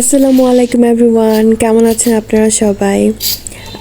আসসালামু আলাইকুম এভরিওয়ান, কেমন আছেন আপনারা সবাই?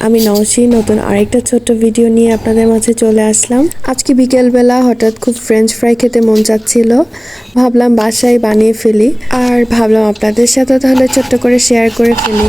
আমি নওশি, নতুন আরেকটা ছোট্ট ভিডিও নিয়ে আপনাদের মাঝে চলে আসলাম। আজকে বিকেলবেলা হঠাৎ খুব ফ্রেঞ্চ ফ্রাই খেতে মন চাচ্ছিল। ভাবলাম বাসায় বানিয়ে ফেলি। আর ভাবলাম আপনাদের সাথে তাহলে ছোট্ট করে শেয়ার করে ফেলি।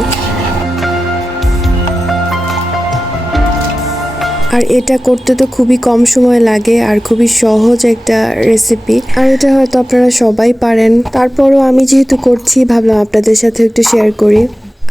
আর এটা করতে তো খুবই কম সময় লাগে আর খুবই সহজ একটা রেসিপি আর এটা হয়তো আপনারা সবাই পারেন। তারপরও আমি যেহেতু করছি, ভাবলাম আপনাদের সাথে একটু শেয়ার করি।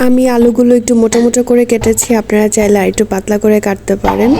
আমি আলুগুলো একটু মোটা মোটা করে কেটেছি, আপনারা চাইলে আর একটু পাতলা করে কাটতে পারেন।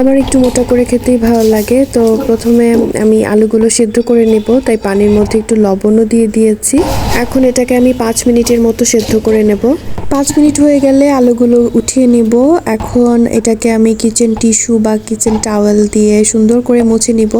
আমার একটু মোটা করে খেতেই ভালো লাগে। তো প্রথমে আমি আলুগুলো সেদ্ধ করে নেব, তাই পানির মধ্যে একটু লবণও দিয়ে দিয়েছি। এখন এটাকে আমি পাঁচ মিনিটের মতো সেদ্ধ করে নেব। পাঁচ মিনিট হয়ে গেলে আলুগুলো উঠিয়ে নিব। এখন এটাকে আমি কিচেন টিস্যু বা কিচেন টাওয়েল দিয়ে সুন্দর করে মুছে নিব।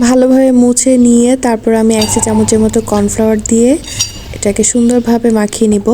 ভালোভাবে মুছে নিয়ে তারপর আমি এক চা চামচের মতো কর্নফ্লাওয়ার দিয়ে এটাকে সুন্দরভাবে মাখিয়ে নিব।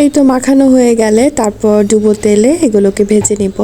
এই তো মাখানো হয়ে গেলে তারপর ডুবো তেলে এগুলোকে ভেজে নিব।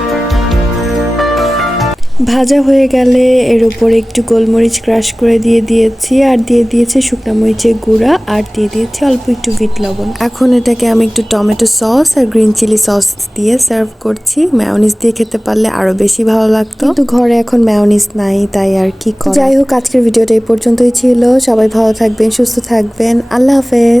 ভাজা হয়ে গেলে এর উপরে একটু গোলমরিচ ক্রাশ করে দিয়ে দিয়েছি আর দিয়ে দিয়েছি শুকনা মরিচের গুঁড়া আর দিয়ে দিয়েছি অল্প একটু বিট লবণ। এখন এটাকে আমি একটু টমেটো সস আর গ্রিন চিলি সস দিয়ে সার্ভ করছি। ম্যায়োনিজ দিয়ে খেতে পারলে আরও বেশি ভালো লাগতো। কিন্তু ঘরে এখন ম্যায়োনিজ নাই তাই আর কি করা? যাই হোক আজকের ভিডিওটা এই পর্যন্তই ছিল। সবাই ভালো থাকবেন সুস্থ থাকবেন। আল্লাহ হাফেজ।